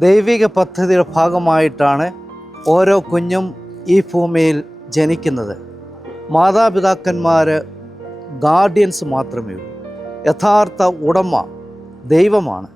ദൈവിക പദ്ധതിയുടെ ഭാഗമായിട്ടാണ് ഓരോ കുഞ്ഞും ഈ ഭൂമിയിൽ ജനിക്കുന്നത്. മാതാപിതാക്കന്മാർ ഗാർഡിയൻസ് മാത്രമേ ഉള്ളൂ. യഥാർത്ഥ ഉടമ ദൈവമാണ്.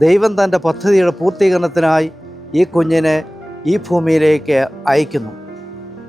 ദൈവം തന്റെ പദ്ധതിയുടെ പൂർത്തീകരണത്തിനായി ഈ കുഞ്ഞിനെ ഈ ഭൂമിയിലേക്ക് അയക്കുന്നു.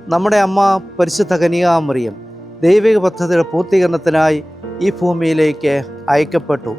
നമ്മുടെ അമ്മ പരിശുദ്ധ കനികാമറിയം ദൈവിക പദ്ധതിയുടെ പൂർത്തീകരണത്തിനായി ഈ ഭൂമിയിലേക്ക് അയക്കപ്പെട്ടു.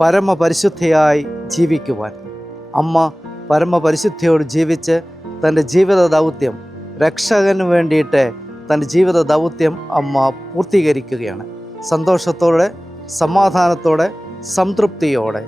പരമപരിശുദ്ധയായി ജീവിക്കുവാൻ. അമ്മ പരമപരിശുദ്ധിയോട് ജീവിച്ച് തന്റെ ജീവിത ദൗത്യം രക്ഷകന് വേണ്ടിയിട്ട് തന്റെ ജീവിത ദൗത്യം അമ്മ പൂർത്തീകരിക്കുകയാണ്. സന്തോഷത്തോടെ സമാധാനത്തോടെ സംതൃപ്തിയോടെ.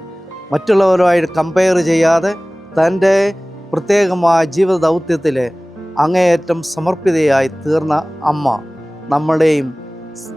മറ്റുള്ളവരുമായിട്ട് കമ്പയർ ചെയ്യാതെ തന്റെ പ്രത്യേകമായ ജീവിത ദൗത്യത്തിൽ അങ്ങേയറ്റം സമർപ്പിതയായി തീർന്ന അമ്മ നമ്മളുടെയും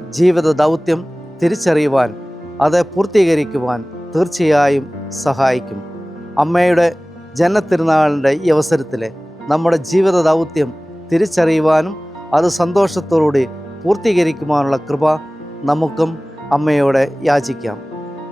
ജീവിത ദൗത്യം തിരിച്ചറിയുവാൻ അത് പൂർത്തീകരിക്കുവാൻ തീർച്ചയായും സഹായിക്കും. അമ്മയുടെ ജനത്തിരുനാളിന്റെ ഈ അവസരത്തിൽ നമ്മുടെ ജീവിത ദൗത്യം തിരിച്ചറിയുവാനും അത് സന്തോഷത്തോടുകൂടി പൂർത്തീകരിക്കുവാനുള്ള കൃപ നമുക്കും അമ്മയോടെ യാചിക്കാം.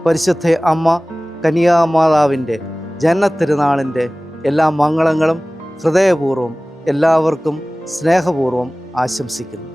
പരിശുദ്ധ അമ്മ കനിയാമാതാവിന്റെ ജനത്തിരുനാളിന്റെ എല്ലാ മംഗളങ്ങളും ഹൃദയപൂർവം എല്ലാവർക്കും സ്നേഹപൂർവം ആശംസിക്കുന്നു.